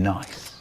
Nice.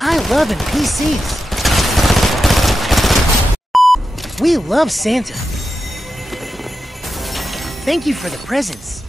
I love NPCs. We love Santa. Thank you for the presents.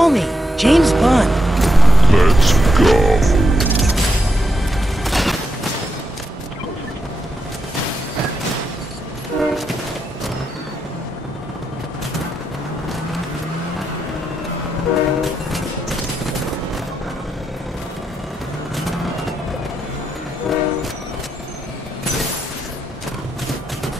Call me James Bond. Let's go.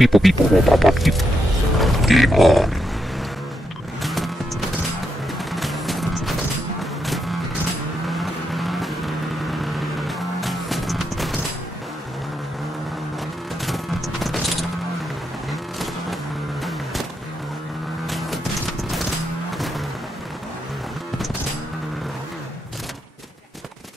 People, people, people, people. Game on.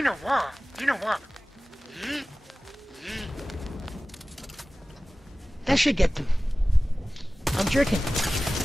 You know what? You know what? Yeet, yeet. That should get them. I'm jerking.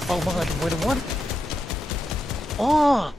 Oh my god, what a one? Oh!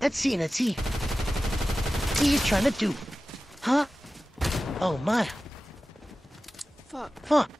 Let's see, let's see. What are you trying to do? Huh? Oh my. Fuck. Fuck.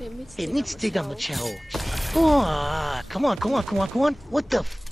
It needs It needs to dig on the chow. chow. Oh, come on, come on, come on, come on. What the f-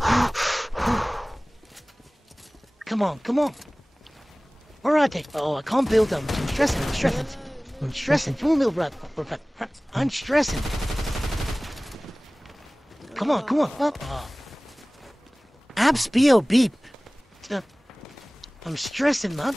Come on, come on. Where are they? Oh, I can't build them. I'm stressing, I'm stressing. I'm stressing. Come on, little rat. I'm stressing. Come on, come on. Oh. Abs B.O. beep. Uh, I'm stressing, man.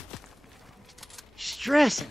Stressing.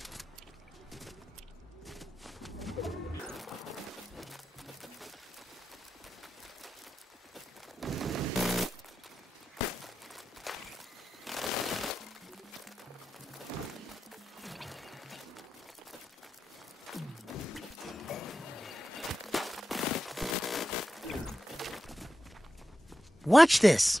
Watch this.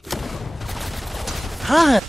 Huh.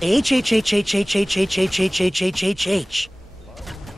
H H H H H H H H H H H H H.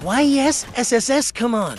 Why yes, SSS, come on.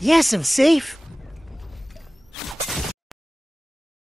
Yes, I'm safe.